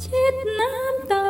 เช็ดน้ำตา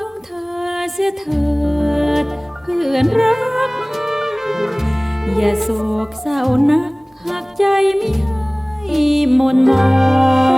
ของเธอเสียเถิดเพื่อนรักอย่าโศกเศร้านักหากใจไม่ให้หมนมอง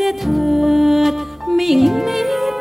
สียเถิดมิ่งมิด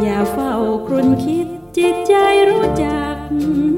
อย่าเฝ้าครุนคิดจิตใจรู้จัก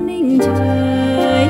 นิ่งเฉย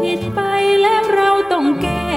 ผิดไปแล้วเราต้องแก้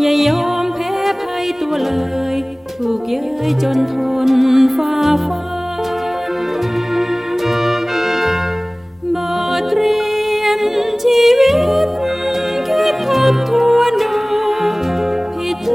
อย่ายอมแพ้ภัยตัวเลย ถูกเย้ยจนทนฝ่าฟัน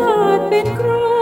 ลาดเป็นครู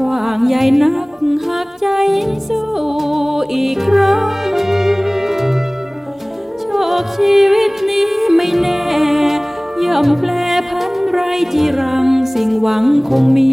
กว้างใหญ่นักหากใจสู้อีกครั้ง โชคชีวิตนี้ไม่แน่ ย่อมแปลพันไรจีรัง สิ่งหวังคงมี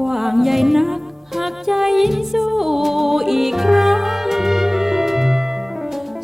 กว้างใหญ่นัก หากใจสู้อีกครั้ง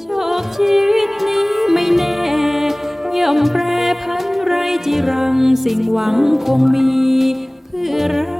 โชคชีวิตนี้ไม่แน่ ย่อมแปรพันไรจิรัง สิ่งหวังคงมีเพื่อ